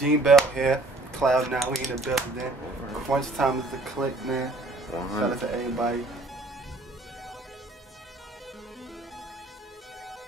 Gene Bell here. Cloud now, we in the building. Crunch time is the click, man. Shout out to everybody.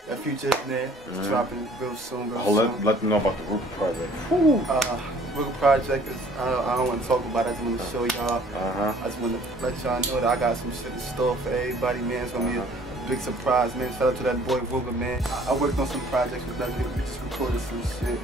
That future is there. It's dropping real soon, real Oh, soon. let, let them know about the group project. Uh, Brooklyn Project is, I don't, I don't want to talk about it. I just want to show y'all. Uh-huh. I just want to let y'all know that I got some shit in store for everybody, man. It's going to be a big surprise, man. Shout out to that boy Rooga, man. I, I worked on some projects with that nigga. We just recorded some shit.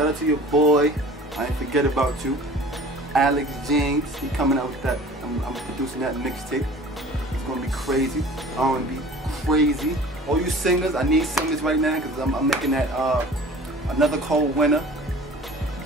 Shout out to your boy. I ain't forget about you. Alex James. He coming out with that. I'm, I'm producing that mixtape. It's to be crazy. I R&B crazy. All you singers, I need singers right now because I'm, I'm making that uh, another cold winter.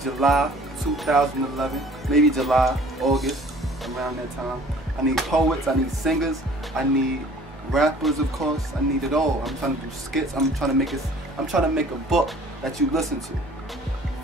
July 2011, maybe July, August, around that time. I need poets, I need singers, I need rappers, of course. I need it all. I'm trying to do skits. I'm trying to make it. I'm trying to make a book that you listen to.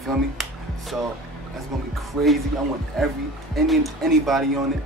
Feel me? So that's gonna be crazy. I want every any anybody on it.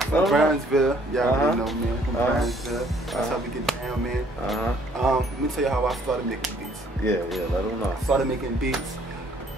From Brownsville, y'all Uh-huh. already know, man. From Uh-huh. Brownsville. That's how we get down, man. Uh-huh. Um, let me tell you how I started making beats. Yeah, yeah, let them know. I started making beats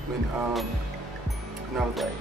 when um when I was like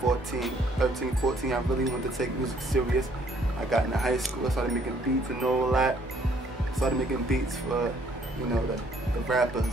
14, 13, 14. I really wanted to take music serious. I got into high school. I started making beats and all that. Started making beats for you know the, the rappers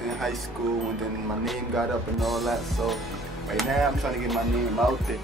in high school, and then my name got up and all that. So right now I'm trying to get my name out there.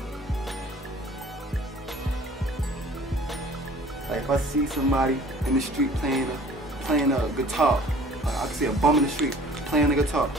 Like if I see somebody in the street playing a, playing a guitar, uh, I can see a bum in the street playing a guitar.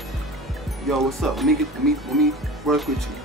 Yo, what's up? Let me get let me let me work with you.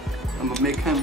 I'm gonna make him,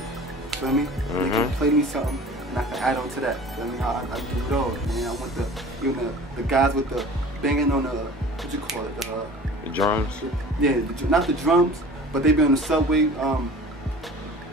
feel me? Make him play me something, and I can add on to that. Feel me? I, I, I do it all, man. I want the you know the guys with the banging on the what you call it? The, The drums, yeah, the, not the drums, but they be on the subway, um,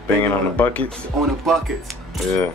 banging on the buckets. on the buckets. Yeah.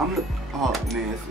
I'm the, oh man, it's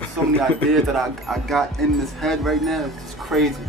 just so many ideas that I, I got in this head right now. It's just crazy.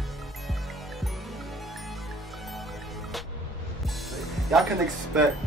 Y'all can expect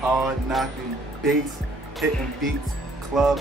hard knocking bass, hitting beats, club.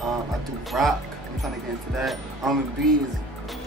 Um, I do rock. I'm trying to get into that. R&B is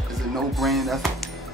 is a no-brainer. That's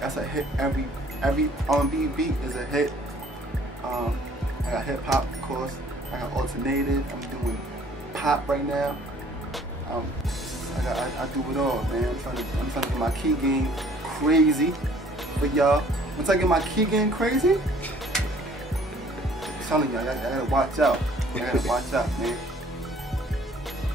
that's a hit. Every every R&B beat is a hit. Um, I got hip hop, of course. I got alternative. I'm doing pop right now. Um, I, got, I, I do it all, man. I'm trying to I'm trying to get my key game crazy for y'all. Once I get my key game crazy, I'm telling y'all, y'all, y'all gotta watch out. Y'all gotta watch out, man.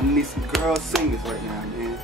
I need some girl singers right now, man.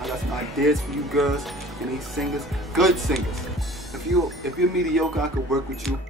I got some ideas for you girls and these singers, good singers. If you if you're mediocre, I could work with you.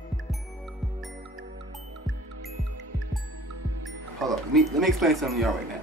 Hold up, let me let me explain something to y'all right now.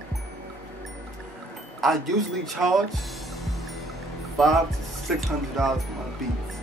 I usually charge five to six hundred dollars for my beats.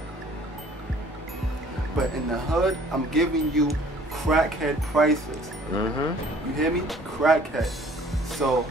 But in the hood, I'm giving you crackhead prices. Mm-hmm. You hear me? Crackhead. So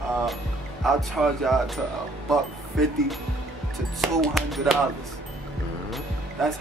uh, I'll charge y'all to a buck fifty to two hundred dollars. That's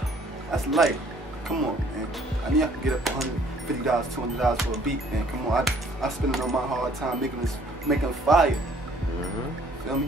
that's light. Come on, man. I mean I can get up hundred fifty dollars, two hundred dollars for a beat, man. Come on, I I spend it on my hard time making this making fire. Mm-hmm. Feel me?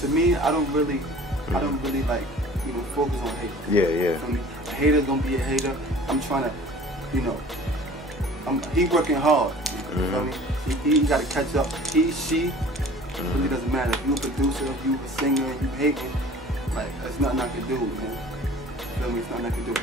To me, I don't really, I don't really like, you know, focus on hate. Yeah, yeah. Feel me? A hater's gonna be a hater. I'm trying to, you know, I'm he working hard. You feel me? He, he gotta catch up. He, she, really doesn't matter. If you a producer, if you a singer, if you hating, like there's nothing I can do, man. Feel me? It's nothing I can do.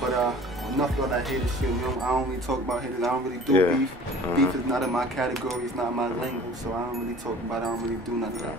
But uh, enough about that hater shit. You know, I don't really talk about haters. I don't really do Yeah. beef. Uh-huh. Beef is not in my category. It's not in my lingo. So I don't really talk about. it. I don't really do none of that.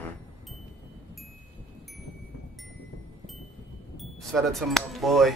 Shout out to my boy,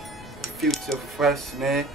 Future Fresh, man.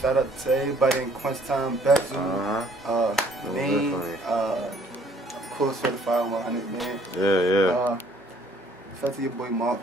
Shout out to everybody in Time, Bezzel, Uh-huh. uh, Most Maine, uh, of course, Certified 100, man. Yeah, yeah. Uh, shout out to your boy Mark,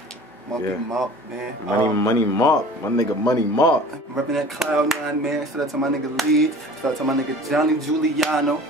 Mark Yeah. Mark, man. money, Um, money, Mark. My nigga, money, Mark. I'm repping that Cloud Nine, man. Shout out to my nigga Lead. Shout out to my nigga Johnny Giuliano.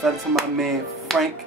Shout out to my man Frank.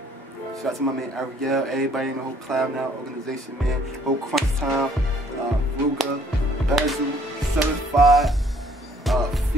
Shout out to my man Ariel. Everybody in the whole Cloud Nine organization, man. Whole Crunch Time, uh, Rooga, Bezzel, Certified,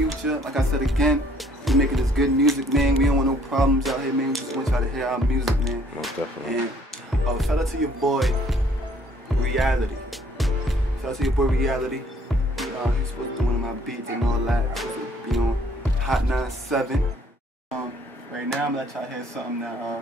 Future. Like I said again, We making this good music, man. We don't want no problems out here, man. We just want y'all to hear our music, man. Most definitely. And oh, shout out to your boy, Reality. Shout out to your boy, Reality. He, uh, he's supposed to do one of my beats and all that. Supposed to be on Hot 97. Um, right now, I'm gonna let y'all hear something that uh,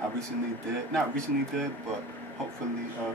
I recently did. Not recently did, but hopefully, uh,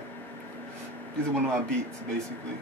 these are one of my beats, basically.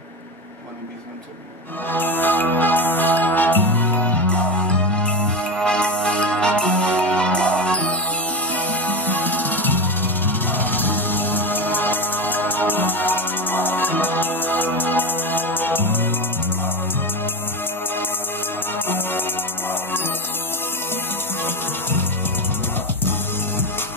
Money Basement too.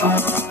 Bye.